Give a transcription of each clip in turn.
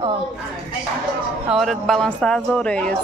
Ó, a hora de balançar as orelhas.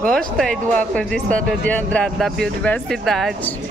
Gostei do óculos de Sandra de Andrade da biodiversidade.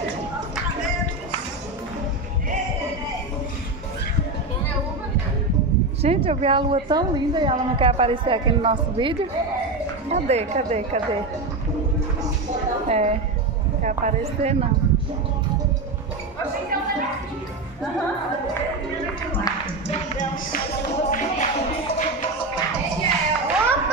Gente, eu vi a lua tão linda e ela não quer aparecer aqui no nosso vídeo. Cadê, cadê, cadê? É, quer aparecer não.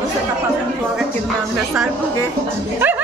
Você tá fazendo vlog aqui no meu aniversário por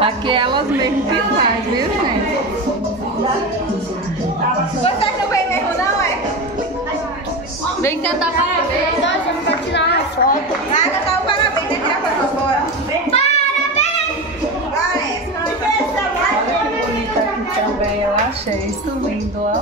Aqui é elas mesmo que faz, viu, gente? Vocês não vêm mesmo não, é? Vem cantar parabéns. Nossa, não vai tirar uma foto. Vai cantar o parabéns, tem que tirar pra. Parabéns! Vai. Bonita aqui também, eu achei isso lindo, ó.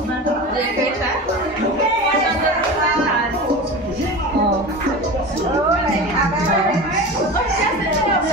Ó.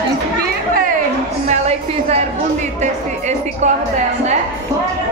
Incrível fizeram bonito esse, esse cordel, né?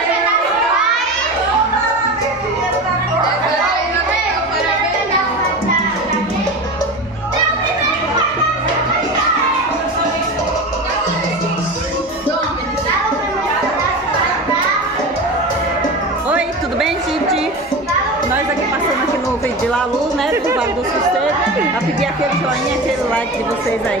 Vale do Sossego. A pedir aquele joinha, aquele like de vocês aí.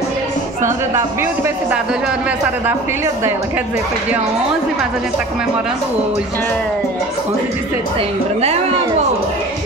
Sandra da Biodiversidade, hoje é o aniversário da filha dela, quer dizer, foi dia 11, mas a gente tá comemorando hoje, É. 11 de setembro, né, meu amor?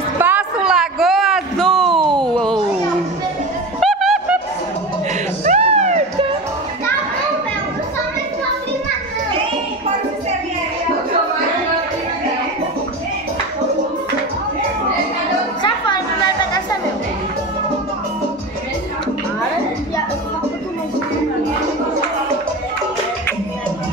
Spot.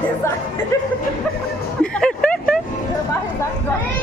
Ei, mãe!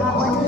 não aguento.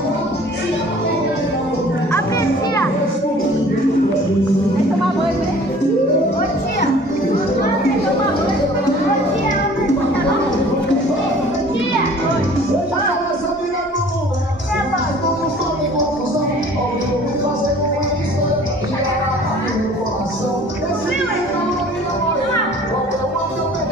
Tem que tomar banho, né?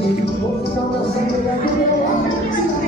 Você não consegue olhar pro meu lado